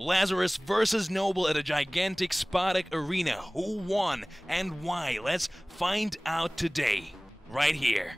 Lazarus versus Noble at a gigantic Spodek arena. Who won and why? Let's find out today, right here.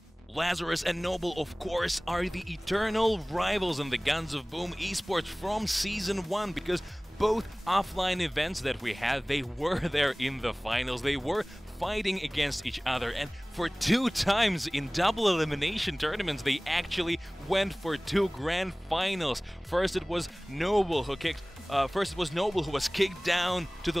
Lazarus and Noble, of course, are the eternal rivals in the Guns of Boom esports from Season 1 because both offline events that we had, they were there in the finals. They were fighting against each other and for two times in double elimination tournaments they actually went for two grand finals. First it was Noble who kicked uh, first it was Noble who was kicked down to the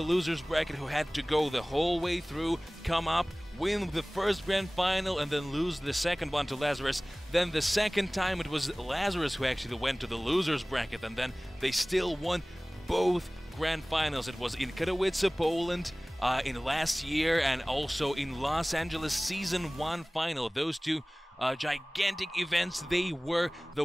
losers bracket who had to go the whole way through, come up, win the first grand final and then lose the second one to Lazarus. Then the second time it was Lazarus who actually went to the losers bracket and then they still won both grand finals. It was in Katowice, Poland uh, in last year and also in Los Angeles season 1 final. Those two uh, gigantic events. They were the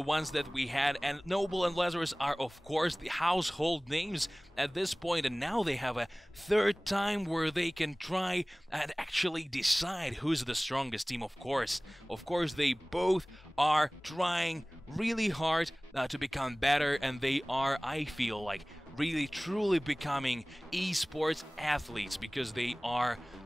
ones that we had, and Noble and Lazarus are, of course, the household names at this point, and now they have a third time where they can try and actually decide who's the strongest team, of course. Of course, they both are trying really hard uh, to become better, and they are, I feel like, really truly becoming esports athletes because they are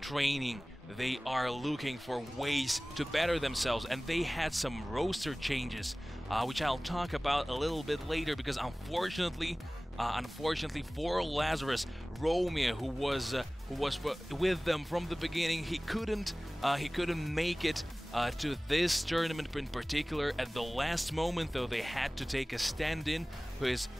training they are looking for ways to better themselves and they had some roster changes uh, which I'll talk about a little bit later because unfortunately uh, unfortunately for Lazarus Romeo who was uh, who was with them from the beginning he couldn't uh, he couldn't make it uh, to this tournament in particular. At the last moment though they had to take a stand-in who is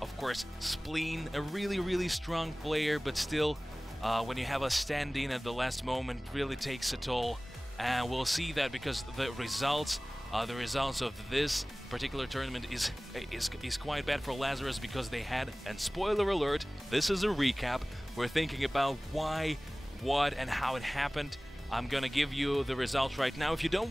of course Spleen a really really strong player but still uh, when you have a stand-in at the last moment really takes a toll. And we'll see that because the results uh, the results of this particular tournament is, is is quite bad for Lazarus because they had and spoiler alert this is a recap. We're thinking about why what and how it happened. I'm gonna give you the results right now. If you don't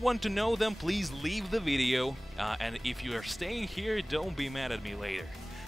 want to know them please leave the video. Uh, and if you are staying here don't be mad at me later.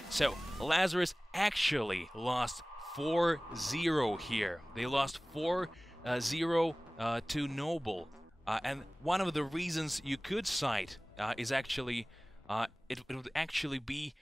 So Lazarus actually lost 4-0 here. They lost 4-0 uh, to Noble. Uh, and one of the reasons you could cite uh, is actually, uh, it, it, would actually be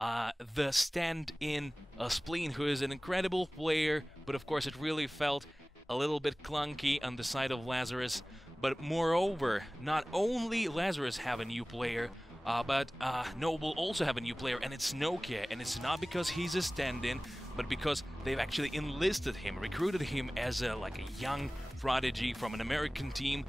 uh, the stand-in uh, Spleen, who is an incredible player, but of course it really felt a little bit clunky on the side of Lazarus. But moreover, not only Lazarus have a new player, uh, but Noble also have a new player, and it's Nokia, and it's not because he's a stand-in, but because they've actually enlisted him, recruited him as a like a young prodigy from an American team.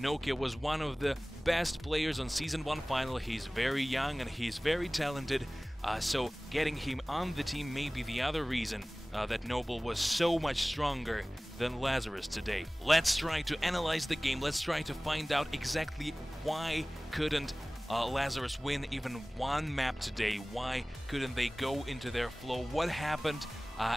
Nokia was one of the best players on Season 1 final. He's very young and he's very talented, uh, so getting him on the team may be the other reason uh, that Noble was so much stronger than Lazarus today. Let's try to analyze the game, let's try to find out exactly why couldn't uh, Lazarus win even one map today? Why couldn't they go into their flow? What happened uh,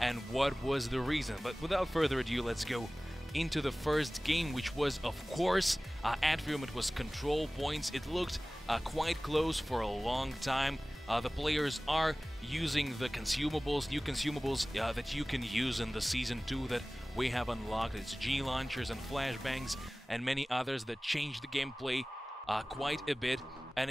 and what was the reason? But without further ado, let's go into the first game, which was, of course, uh, Atrium. It was control points. It looked uh, quite close for a long time. Uh, the players are using the consumables, new consumables uh, that you can use in the Season 2 that we have unlocked. It's G-launchers and flashbangs and many others that change the gameplay uh, quite a bit and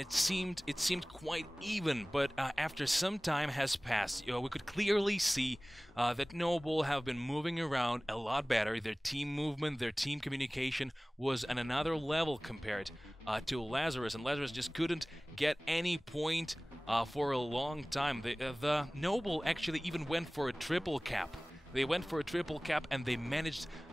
it seemed it seemed quite even but uh, after some time has passed you know, we could clearly see uh, that Noble have been moving around a lot better. Their team movement their team communication was on another level compared uh, to Lazarus and Lazarus just couldn't get any point uh, for a long time. The, uh, the Noble actually even went for a triple cap. They went for a triple cap and they managed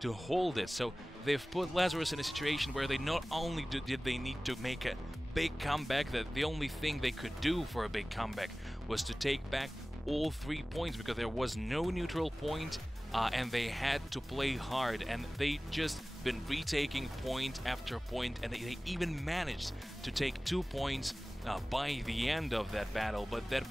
to hold it. So they've put Lazarus in a situation where they not only did they need to make a big comeback, that the only thing they could do for a big comeback was to take back all three points because there was no neutral point uh, and they had to play hard and they just been retaking point after point and they even managed to take two points uh, by the end of that battle but that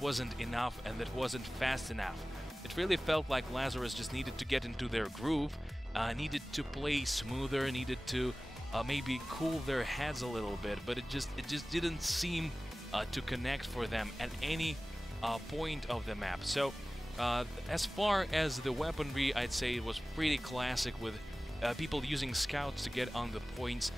wasn't enough and that wasn't fast enough. It really felt like Lazarus just needed to get into their groove uh, needed to play smoother, needed to uh, maybe cool their heads a little bit, but it just it just didn't seem uh, to connect for them at any uh, point of the map. So uh, as far as the weaponry, I'd say it was pretty classic with uh, people using scouts to get on the points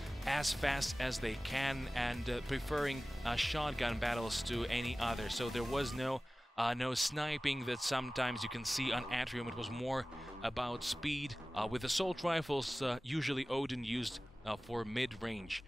as fast as they can and preferring shotgun battles to any other. So there was no uh, no sniping that sometimes you can see on Atrium. It was more about speed. Uh, with assault rifles, uh, usually Odin used for mid-range.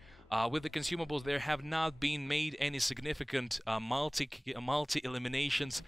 with the consumables, there have not been made any significant multi multi eliminations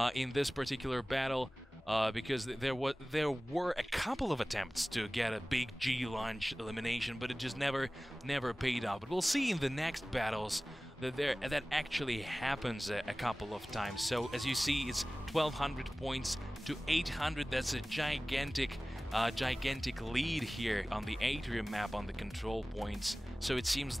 in this particular battle uh, because there was there were a couple of attempts to get a big G launch elimination, but it just never never paid off. But we'll see in the next battles that there that actually happens a, a couple of times. So as you see, it's 1,200 points to 800. That's a gigantic uh, gigantic lead here on the Atrium map on the control points. So it seems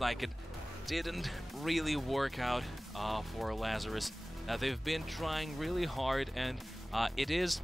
like it didn't really work out uh, for Lazarus. Uh, they've been trying really hard and uh, it is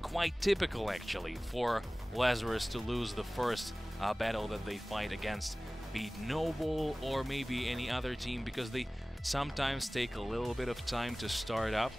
quite typical actually for Lazarus to lose the first uh, battle that they fight against be it Noble or maybe any other team because they sometimes take a little bit of time to start up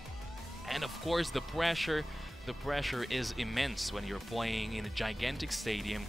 and of course the pressure the pressure is immense when you're playing in a gigantic stadium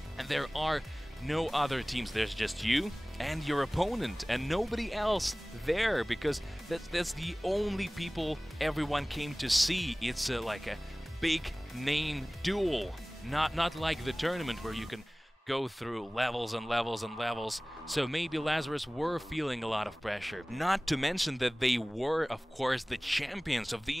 and there are no other teams there's just you and your opponent and nobody else there because that's that's the only people everyone came to see. It's a, like a big name duel, not not like the tournament where you can go through levels and levels and levels. So maybe Lazarus were feeling a lot of pressure. Not to mention that they were, of course, the champions of the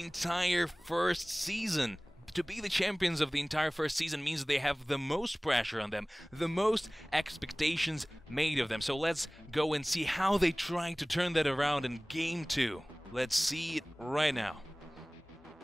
entire first season to be the champions of the entire first season means they have the most pressure on them, the most expectations made of them. So let's go and see how they try to turn that around in game two. Let's see it right now.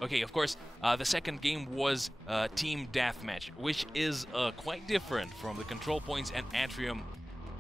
Okay, of course, uh, the second game was uh, Team Deathmatch, which is uh, quite different from the Control Points and Atrium,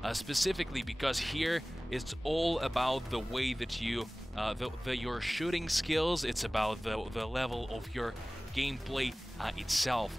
uh, specifically because here it's all about the way that you, uh, the, the, your shooting skills, it's about the, the level of your gameplay uh, itself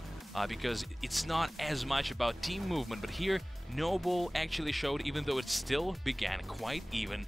because it's not as much about team movement but here Noble actually showed even though it still began quite even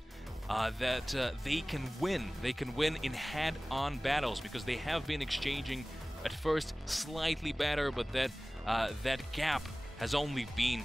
uh, that uh, they can win they can win in head-on battles because they have been exchanging at first slightly better but that uh, that gap has only been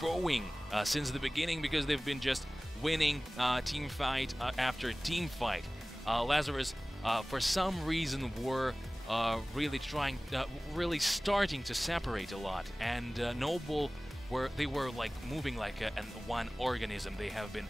growing uh, since the beginning because they've been just winning team fight after team fight Lazarus for some reason were uh, really trying, uh, really starting to separate a lot. And uh, Noble were they were like moving like a, an one organism. They have been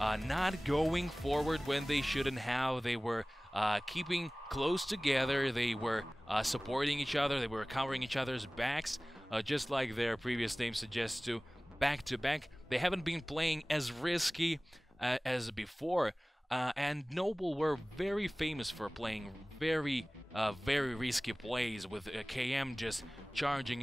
uh, not going forward when they shouldn't have. They were uh, keeping close together. They were uh, supporting each other. They were covering each other's backs, just like their previous name suggests to back to back. They haven't been playing as risky as before. and Noble were very famous for playing very uh, very risky plays with uh, KM just charging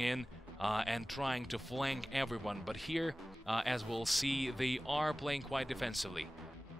in uh, and trying to flank everyone. But here, uh, as we'll see, they are playing quite defensively.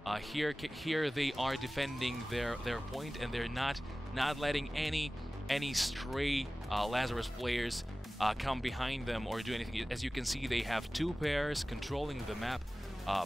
Uh, here, here they are defending their their point, and they're not not letting any any stray uh, Lazarus players come behind them or do anything. As you can see, they have two pairs controlling the map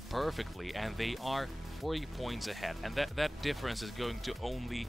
perfectly, and they are 40 points ahead. And that that difference is going to only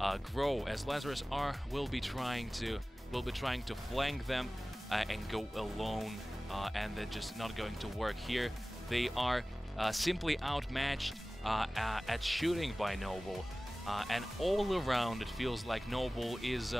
uh, grow as Lazarus are will be trying to will be trying to flank them uh, and go alone uh, and they're just not going to work here. They are uh, simply outmatched uh, at shooting by Noble. Uh, and all around it feels like Noble is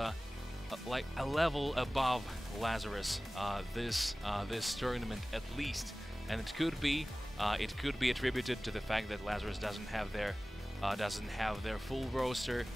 like a level above Lazarus this this tournament at least. And it could be it could be attributed to the fact that Lazarus doesn't have their doesn't have their full roster.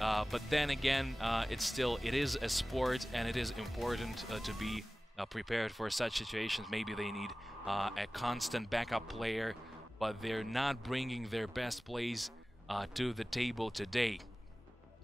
Uh, but then again, uh, it's still it is a sport, and it is important uh, to be uh, prepared for such situations. Maybe they need uh, a constant backup player, but they're not bringing their best plays uh, to the table today.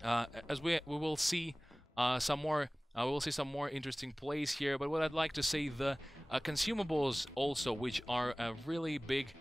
as we we will see some more. we will see some more interesting plays here, but what I'd like to say, the consumables also, which are a really big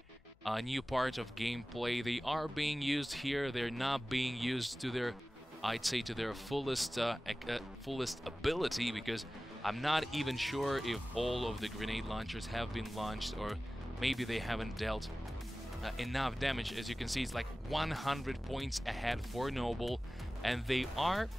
new part of gameplay, they are being used here. They're not being used to their I'd say to their fullest uh, uh, fullest ability because I'm not even sure if all of the grenade launchers have been launched or maybe they haven't dealt uh, enough damage. As you can see, it's like 100 points ahead for Noble, and they are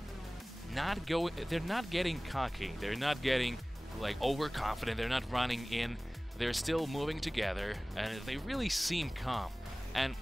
not going. They're not getting cocky. They're not getting like overconfident. They're not running in. They're still moving together, and they really seem calm. And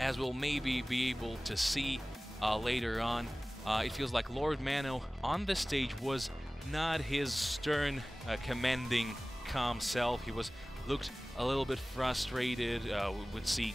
as we'll maybe be able to see uh, later on, uh, it feels like Lord Mano on the stage was not his stern, uh, commanding, calm self. He was looked a little bit frustrated. Uh, we would see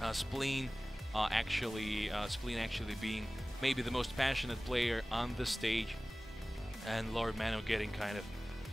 uh, Spleen uh, actually, Spleen actually being maybe the most passionate player on the stage, and Lord Mano getting kind of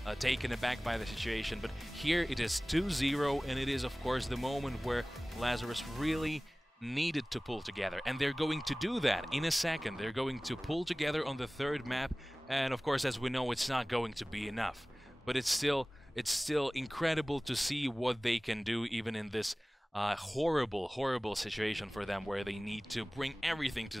uh, taken aback by the situation. But here it is 2-0, and it is, of course, the moment where Lazarus really needed to pull together. And they're going to do that in a second. They're going to pull together on the third map, and of course, as we know, it's not going to be enough. But it's still, it's still incredible to see what they can do even in this uh, horrible, horrible situation for them where they need to bring everything to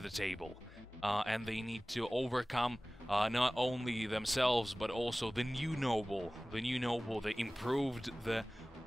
the table. Uh, and they need to overcome uh, not only themselves but also the new noble, the new noble, the improved, the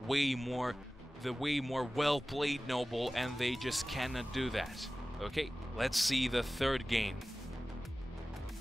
way more, the way more well played noble, and they just cannot do that. Okay, let's see the third game.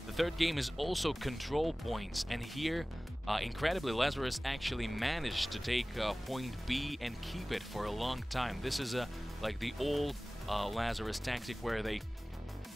The third game is also control points, and here, uh, incredibly, Lazarus actually managed to take uh, point B and keep it for a long time. This is a like the old uh, Lazarus tactic where they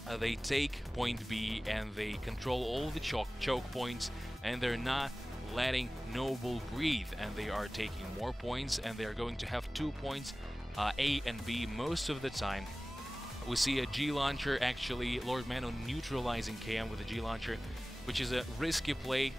uh, they take point B and they control all the choke, choke points and they're not letting Noble breathe and they are taking more points and they're going to have two points uh, A and B most of the time. We see a G launcher actually Lord Mano neutralizing KM with a G launcher which is a risky play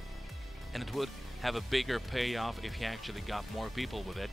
and it would have a bigger payoff if he actually got more people with it.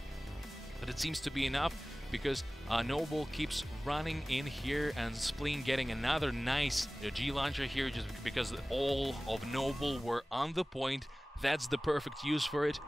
But it seems to be enough because uh, Noble keeps running in here and Spleen getting another nice uh, G-Launcher here just because all of Noble were on the point. That's the perfect use for it.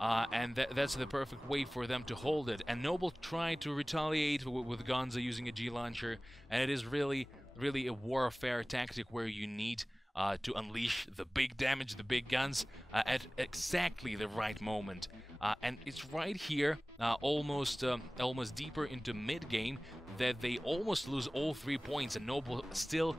Uh, and th that's the perfect way for them to hold it. And Noble tried to retaliate with Gonza using a G-Launcher, and it is really, really a warfare tactic where you need uh, to unleash the big damage, the big guns, uh, at exactly the right moment. Uh, and it's right here, uh, almost um, almost deeper into mid-game, that they almost lose all three points, and Noble still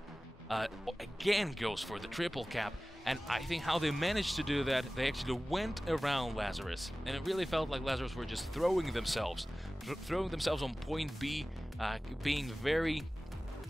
uh, again goes for the triple cap. And I think how they managed to do that, they actually went around Lazarus. And it really felt like Lazarus were just throwing themselves, th throwing themselves on point B, uh, being very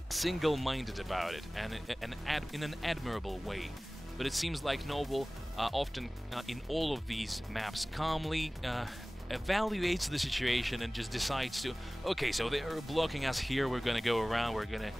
single-minded about it and, and in an admirable way. But it seems like Noble uh, often uh, in all of these maps calmly uh, evaluates the situation and just decides to, okay, so they're blocking us here, we're gonna go around, we're gonna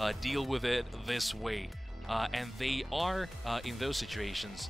uh, deal with it this way. Uh, and they are, uh, in those situations,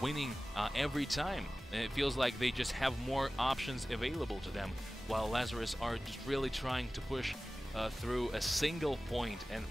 winning every time. And it feels like they just have more options available to them, while Lazarus are just really trying to push uh, through a single point. and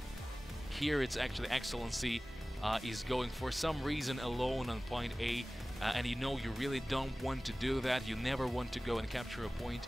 here it's actually Excellency uh, is going for some reason alone on point A uh, and you know you really don't want to do that you never want to go and capture a point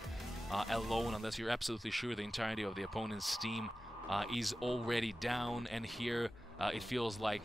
uh, alone unless you're absolutely sure the entirety of the opponent's team uh, is already down and here uh, it feels like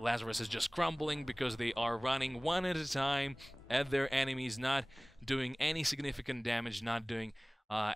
Lazarus is just crumbling because they are running one at a time at their enemies not doing any significant damage not doing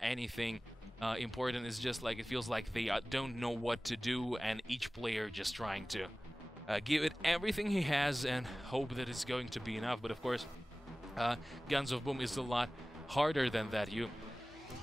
anything uh, important. It's just like it feels like they uh, don't know what to do, and each player just trying to uh, give it everything he has and hope that it's going to be enough. But of course, uh, Guns of Boom is a lot harder than that. You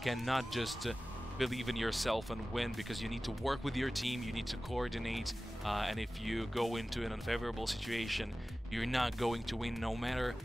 cannot just uh, believe in yourself and win because you need to work with your team, you need to coordinate, uh, and if you go into an unfavorable situation, you're not going to win no matter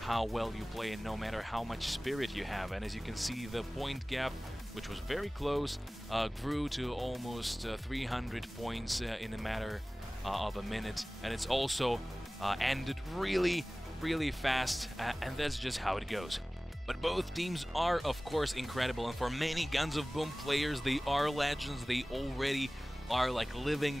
how well you play and no matter how much spirit you have. And as you can see, the point gap which was very close, uh, grew to almost uh, 300 points uh, in a matter uh, of a minute. And it's also uh, ended really, really fast, and that's just how it goes. But both teams are, of course, incredible, and for many Guns of Boom players, they are legends. They already are like living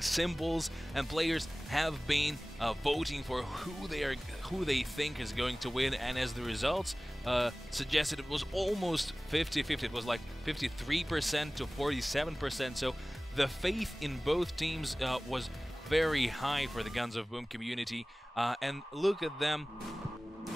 symbols, and players have been uh, voting for who they are, who they think is going to win, and as the results uh, suggested, it was almost 50-50. It was like 53% to 47%. So the faith in both teams uh, was very high for the Guns of Boom community, uh, and look at them.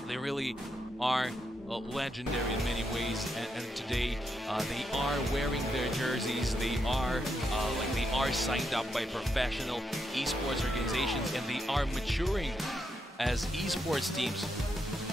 They really are uh, legendary in many ways, and, and today uh, they are wearing their jerseys. They are uh, like they are signed up by professional esports organizations, and they are maturing as esports teams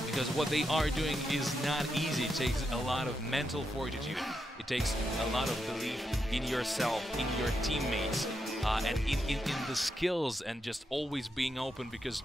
because what they are doing is not easy. It takes a lot of mental fortitude. It takes a lot of belief in yourself, in your teammates, uh, and in, in, in the skills, and just always being open because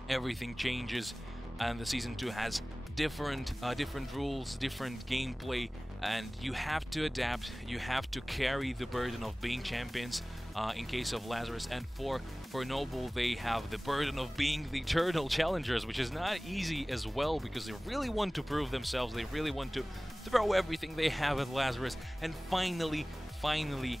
everything changes, and the season two has different uh, different rules, different gameplay, and you have to adapt. You have to carry the burden of being champions. Uh, in case of Lazarus, and for for Noble, they have the burden of being the eternal challengers, which is not easy as well because they really want to prove themselves. They really want to throw everything they have at Lazarus and finally, finally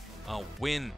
uh, win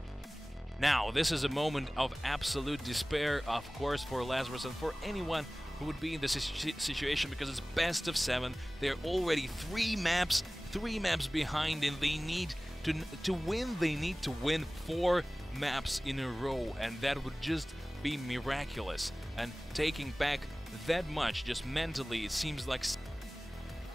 now, this is a moment of absolute despair, of course, for Lazarus and for anyone who would be in this situation because it's best of seven. They're already three maps, three maps behind, and they need to to win. They need to win four maps in a row, and that would just be miraculous. And taking back that much, just mentally, it seems like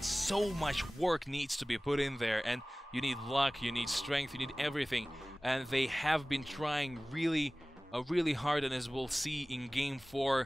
so much work needs to be put in there, and you need luck, you need strength, you need everything and they have been trying really, uh, really hard, and as we'll see in Game 4, uh,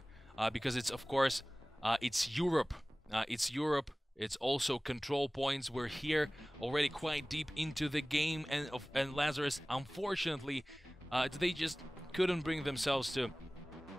because it's, of course, uh, it's Europe. Uh, it's Europe. It's also control points. We're here already quite deep into the game, and, and Lazarus, unfortunately, uh, they just couldn't bring themselves to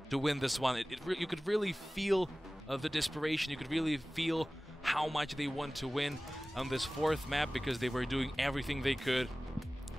to win this one. It, it you could really feel uh, the desperation. You could really feel how much they want to win on this fourth map because they were doing everything they could.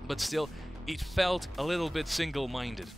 But still, it felt a little bit single-minded.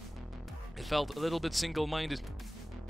It felt a little bit single-minded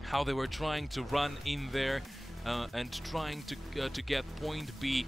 how they were trying to run in there uh, and trying to uh, to get point B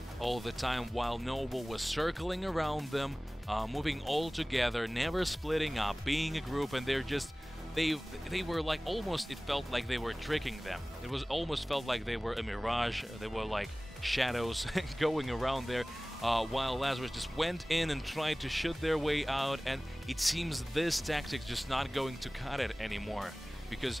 all the time while Noble was circling around them, uh, moving all together, never splitting up, being a group, and they're just they they were like almost it felt like they were tricking them. It was almost felt like they were a mirage. They were like shadows going around there uh, while Lazarus just went in and tried to shoot their way out and it seems this tactic just not going to cut it anymore because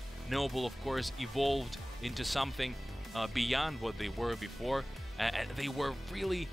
Noble of course evolved into something uh, beyond what they were before and they were really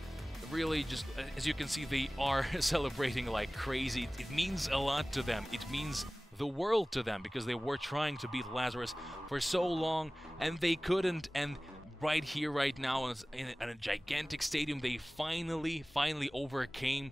really just as you can see they are celebrating like crazy it means a lot to them it means the world to them because they were trying to beat Lazarus for so long and they couldn't and right here, right now, in a, in a gigantic stadium. They finally, finally overcame.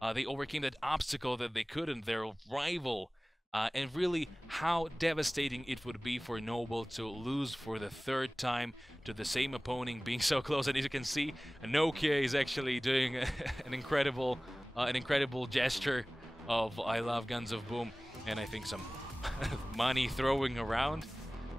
Uh, they overcame that obstacle that they couldn't. Their rival. Uh, and really how devastating it would be for Noble to lose for the third time to the same opponent being so close. And as you can see, Nokia is actually doing an incredible, uh, an incredible gesture of I love Guns of Boom, and I think some money throwing around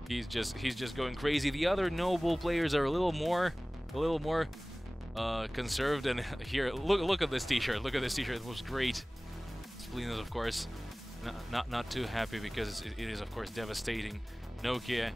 he's just he's just going crazy. The other noble players are a little more a little more uh, conserved. And here, look look at this T-shirt. Look at this T-shirt. It was great. Spleen of course, not not, not too happy because it, it is of course devastating. Nokia,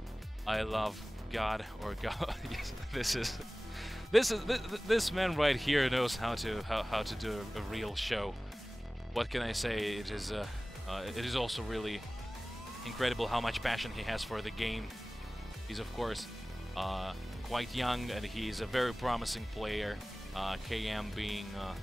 I love God or God. yes, this is. This is this, this man right here knows how to how, how to do a, a real show. What can I say? It is uh, uh, it is also really incredible how much passion he has for the game. He's of course uh, quite young and he's a very promising player. Uh, KM being uh,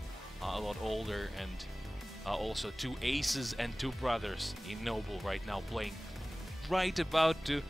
a lot older and uh, also two aces and two brothers in Noble right now playing right about to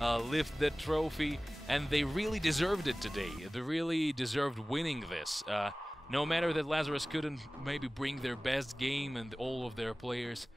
uh, lift the trophy and they really deserved it today. They really deserved winning this. Uh, no matter that Lazarus couldn't maybe bring their best game and all of their players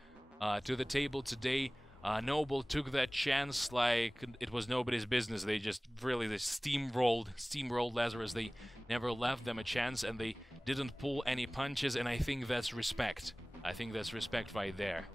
to the table today, uh, Noble took that chance like it was nobody's business. They just really they steamrolled, steamrolled Lazarus. They never left them a chance, and they didn't pull any punches. And I think that's respect. I think that's respect right there.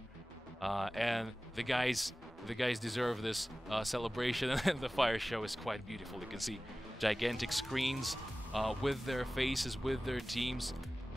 Uh, and the guys, the guys deserve this uh, celebration. and the fire show is quite beautiful. You can see gigantic screens uh, with their faces, with their teams.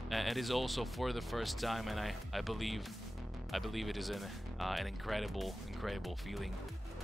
And it is also for the first time, and I, I believe I believe it is an uh, an incredible, incredible feeling.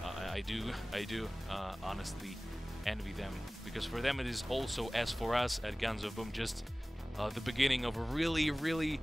Uh, I, do, I do uh, honestly envy them because for them it is also, as for us at Guns of Boom, just uh, the beginning of a really, really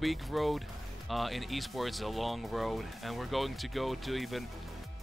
big road uh, in esports, a long road, and we're going to go to even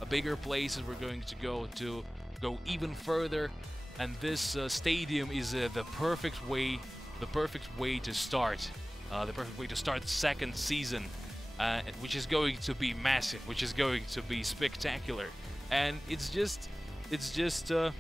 a bigger places. We're going to go to go even further, and this uh, stadium is the perfect way, the perfect way to start, the perfect way to start second season uh, which is going to be massive, which is going to be spectacular. and it's just, it's just, uh,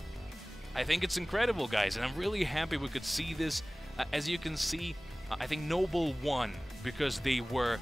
I think it's incredible, guys, and I'm really happy we could see this. Uh, as you can see, I think Noble won because they were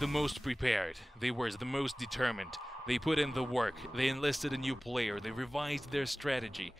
the most prepared. They were the most determined. They put in the work. They enlisted a new player. They revised their strategy.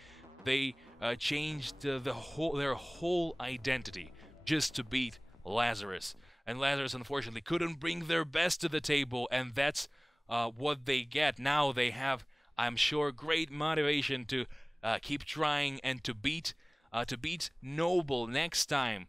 They uh, changed uh, the whole their whole identity just to beat Lazarus. And Lazarus unfortunately couldn't bring their best to the table, and that's uh, what they get. Now they have, I'm sure, great motivation to uh, keep trying and to beat uh, to beat Noble next time.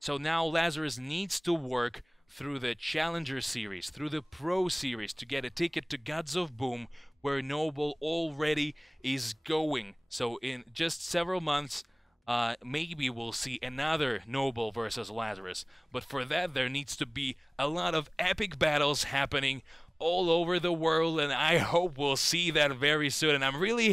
So now Lazarus needs to work through the Challenger Series, through the Pro Series to get a ticket to Gods of Boom, where Noble already is going. So in just several months, uh, maybe we'll see another Noble versus Lazarus. But for that, there needs to be a lot of epic battles happening all over the world, and I hope we'll see that very soon. And I'm really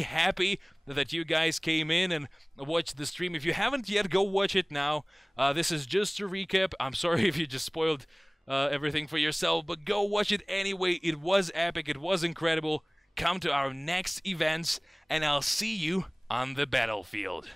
happy that you guys came in and watched the stream. If you haven't yet, go watch it now. Uh, this is just a recap. I'm sorry if you just spoiled uh, everything for yourself, but go watch it anyway. It was epic, it was incredible. Come to our next events, and I'll see you on the battlefield.